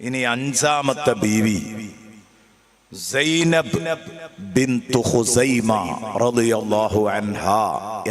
ഇനി അഞ്ചാമത്തെ ബീവി. സൈനബ് ബിന്തു ഹുസൈമ റളിയല്ലാഹു അൻഹ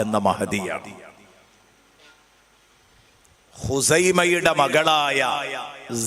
എന്ന മഹദിയാണ്. ഹുസൈമയുടെ മകളായ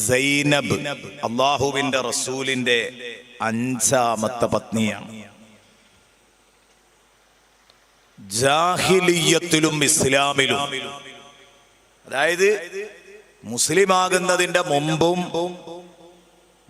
സൈനബ് അള്ളാഹുവിന്റെ റസൂലിന്റെ അഞ്ചാമത്തെ പത്നിയാണ്. ജാഹിലിയത്തിലും ഇസ്ലാമിലും അതായത് മുസ്ലിമാകുന്നതിന്റെ മുമ്പും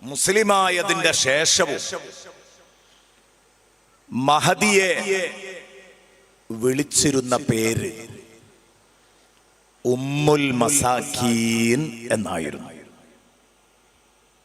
മുസ്ലിമായതിന്റെ ശേഷവും മഹദിയെ വിളിച്ചിരുന്ന പേര് ഉമ്മുൽ മസാഖീൻ എന്നായിരുന്നു.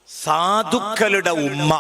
സാധുക്കളുടെ ഉമ്മ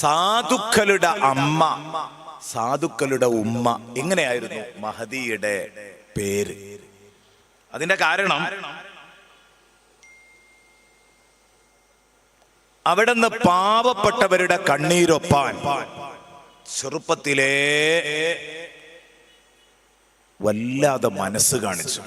സാധുക്കളുടെ അമ്മ സാധുക്കളുടെ ഉമ്മ എങ്ങനെയായിരുന്നു മഹദിയുടെ പേര്. അതിന്റെ കാരണം അവിടെ നിന്ന് പാവപ്പെട്ടവരുടെ കണ്ണീരൊപ്പാൻ ചെറുപ്പത്തിലേ വല്ലാതെ മനസ്സ് കാണിച്ചു.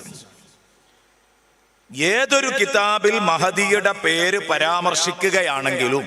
ഏതൊരു കിതാബിൽ മഹദിയുടെ പേര് പരാമർശിക്കുകയാണെങ്കിലും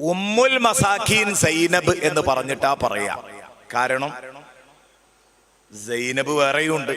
ഉമ്മുൽ മസാഖീൻ സൈനബ് എന്ന് പറഞ്ഞിട്ടാ പറയാ. കാരണം സൈനബ് വേറെയുണ്ട്.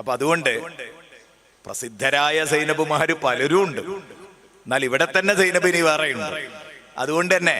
അപ്പൊ അതുകൊണ്ട് പ്രസിദ്ധരായ സൈനബുമാര് പലരും ഉണ്ട്. എന്നാൽ ഇവിടെ തന്നെ സൈനബിനി വേറെയുണ്ട്. അതുകൊണ്ട് തന്നെ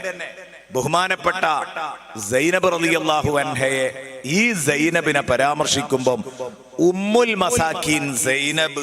ബഹുമാനപ്പെട്ട സൈനബ് റളിയല്ലാഹു അൻഹയെ ഈ സൈനബിനെ പരാമർശിക്കുമ്പം ഉമ്മുൽ മസാക്കീൻ സൈനബ്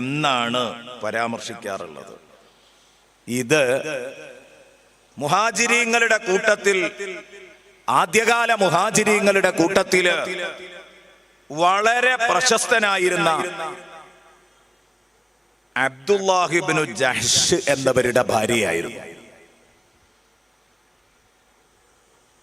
എന്നാണ് പരാമർശിക്കാറുള്ളത്. ഇത് മുഹാജിരിങ്ങളുടെ കൂട്ടത്തിൽ ആദ്യകാല മുഹാജിരിങ്ങളുടെ കൂട്ടത്തിൽ വളരെ പ്രശസ്തനായിരുന്ന അബ്ദുല്ലാഹിബിനു ജഹ്ഷ് എന്നവരുടെ ഭാര്യയായിരുന്നു.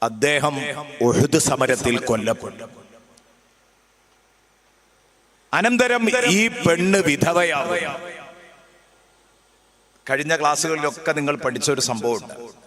അദ്ദേഹം ഉഹുദ് സമരത്തിൽ കൊല്ലപ്പെട്ടു. അനന്തരം ഈ പെണ്ണ് വിധവയാവുക. കഴിഞ്ഞ ക്ലാസ്സുകളിലൊക്കെ നിങ്ങൾ പഠിച്ച ഒരു സംഭവമുണ്ട്.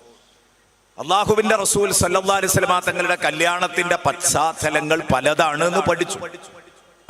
അള്ളാഹുവിന്റെ റസൂൽ സല്ലല്ലാഹു അലൈഹി വസല്ലമ തങ്ങളുടെ കല്യാണത്തിന്റെ പശ്ചാത്തലങ്ങൾ പലതാണ് എന്ന് പഠിച്ചു.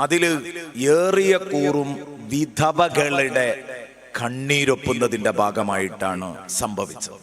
അതിൽ ഏറിയ കൂറും വിധവകളുടെ കണ്ണീരൊപ്പുന്നതിന്റെ ഭാഗമായിട്ടാണ് സംഭവിച്ചത്.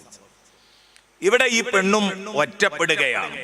ഇവിടെ ഈ പെണ്ണും ഒറ്റപ്പെടുകയാണ്.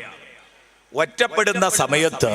ഒറ്റപ്പെടുന്ന സമയത്ത്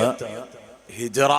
ഹിജറ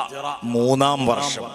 മൂന്നാം വർഷം.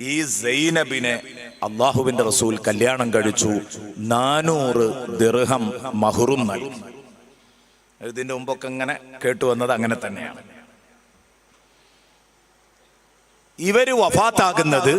ഈ സൈനബിനെ അള്ളാഹുവിന്റെ റസൂൽ കല്യാണം കഴിച്ചു. നാനൂറ് ദിർഹം മഹുറും നൽകി. ഇതിന്റെ മുമ്പൊക്കെ ഇങ്ങനെ കേട്ടു വന്നത് അങ്ങനെ തന്നെയാണ്. ഇവർ വഫാത്താകുന്നത്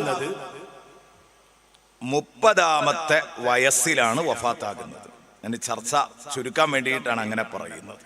മുപ്പതാമത്തെ വയസ്സിലാണ് വഫാത്താകുന്നത്. ഞാൻ ചർച്ച ചുരുക്കാൻ വേണ്ടിയിട്ടാണ് അങ്ങനെ പറയുന്നത്.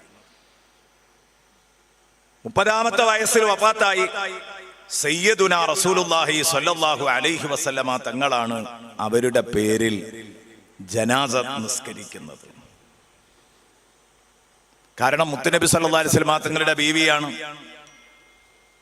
മുപ്പതാമത്തെ വയസ്സിൽ വഫാത്തായി. സയ്യദുന റസൂലുല്ലാഹി സല്ലല്ലാഹു അലൈഹി വസല്ലമ തങ്ങളാണ് അവരുടെ പേരിൽ ജനാസ നിസ്കരിക്കുന്നത്. കാരണം മുത്തുനബി സല്ലല്ലാഹു അലൈഹി വസല്ലമ തങ്ങളുടെ ബീവിയാണ്.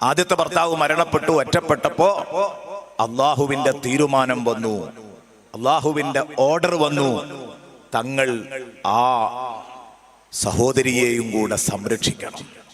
ആദ്യത്തെ ഭർത്താവ് മരണപ്പെട്ടു ഒറ്റപ്പെട്ടപ്പോ അള്ളാഹുവിന്റെ തീരുമാനം വന്നു. അള്ളാഹുവിന്റെ ഓർഡർ വന്നു. തങ്ങൾ ആ സഹോദരിയെയും കൂടെ സംരക്ഷിക്കണം.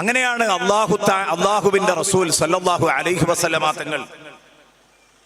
അങ്ങനെയാണ് അള്ളാഹു അള്ളാഹുവിന്റെ റസൂൽ സല്ലാഹു അലൈഹി വസല്ലമ തങ്ങൾ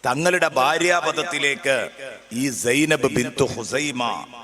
തങ്ങളുടെ ഭാര്യാപദത്തിലേക്ക് ഈ സൈനബ് ബിന്തു ഹുസൈമ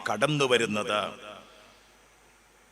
കടന്നു വരുന്നത്.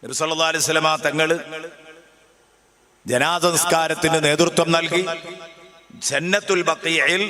നബി സല്ലല്ലാഹു അലൈഹി തങ്ങൾ ജനാസംസ്കാരത്തിന് നേതൃത്വം നൽകി. ജന്നത്തുൽ ബഖീഇൽ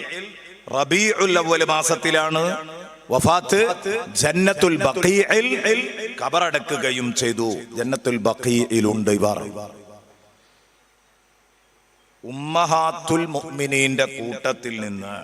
റബീഉൽ അവൽ മാസത്തിലാണ് വഫാത്ത് ജന്നത്തുൽ ബഖീഇൽ കബറടക്കുകയും ചെയ്തു. ജന്നത്തുൽ ബഖീഇലുണ്ട് ഇവർ. ഉമ്മഹാത്തുൽ മുഅ്മിനീന്റെ കൂട്ടത്തിൽ നിന്ന്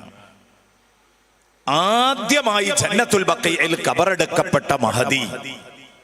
ആദ്യമായി ജന്നത്തുൽ ബക്കയിൽ കബറെടുക്കപ്പെട്ട മഹദി.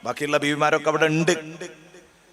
ബാക്കിയുള്ള ബീവിമാരൊക്കെ അവിടെ ഉണ്ട്.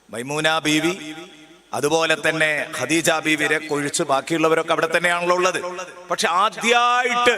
മൈമൂന ബീവി അതുപോലെ തന്നെ ഖദീജ ബീവിരെ കൊഴിച്ച് ബാക്കിയുള്ളവരൊക്കെ അവിടെ തന്നെയാണല്ലോ ഉള്ളത്. പക്ഷെ ആദ്യമായിട്ട്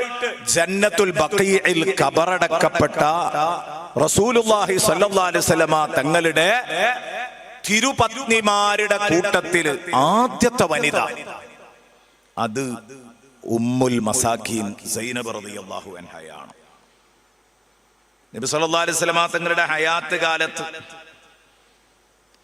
ജന്നത്തുൽ ബക്കയിൽ കബറടക്കപ്പെട്ട റസൂലുള്ളാഹി സ്വല്ലല്ലാഹു അലൈഹി തങ്ങളുടെ തിരുപത്നിമാരുടെ കൂട്ടത്തിൽ ആദ്യത്തെ വനിത അത് ഉമ്മുൽ മസാഖീൻ സൈനബ് റളിയല്ലാഹു അൻഹയാണ്. നബി സല്ലല്ലാഹു അലൈഹി വസല്ലമ തങ്ങളുടെ ഹയാത്ത് കാലത്ത്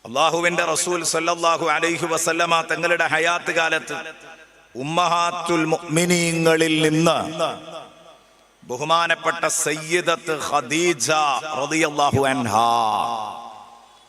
അള്ളാഹുവിന്റെ റസൂൽ സല്ലല്ലാഹു അലൈഹി വസല്ലമ തങ്ങളുടെ ഹയാത്ത് കാലത്ത് ഉമ്മഹാത്തുൽ മുഅ്മിനീങ്ങളിൽ നിന്ന് ബഹുമാനപ്പെട്ട സയ്യിദത്ത് ഖദീജ റളിയല്ലാഹു അൻഹാ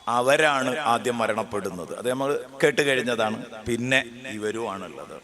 അവരാണ് ആദ്യം മരണപ്പെടുന്നത്. അത് നമ്മൾ കേട്ട് കഴിഞ്ഞതാണ്. പിന്നെ ഇവരുമാണുള്ളത്.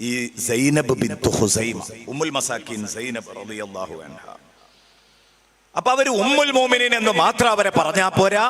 ഈ സൈനബ് ബിന്തു ഹുസൈമ ഉമ്മുൽ മസാക്കിൻ സൈനബ് റളിയല്ലാഹു അൻഹ. അപ്പൊ അവർ ഉമ്മുൽ മോമിനിൻ എന്ന് മാത്രം അവരെ പറഞ്ഞാ പോരാ?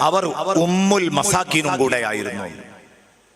അവർ ഉമ്മുൽ മസാക്കിനും കൂടെ ആയിരുന്നു.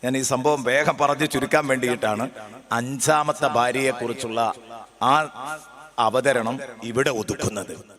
ഞാൻ ഈ സംഭവം വേഗം പറഞ്ഞ് ചുരുക്കാൻ വേണ്ടിയിട്ടാണ്. അഞ്ചാമത്തെ ഭാര്യയെ കുറിച്ചുള്ള ആ അവതരണം ഇവിടെ ഒതുക്കുന്നത്.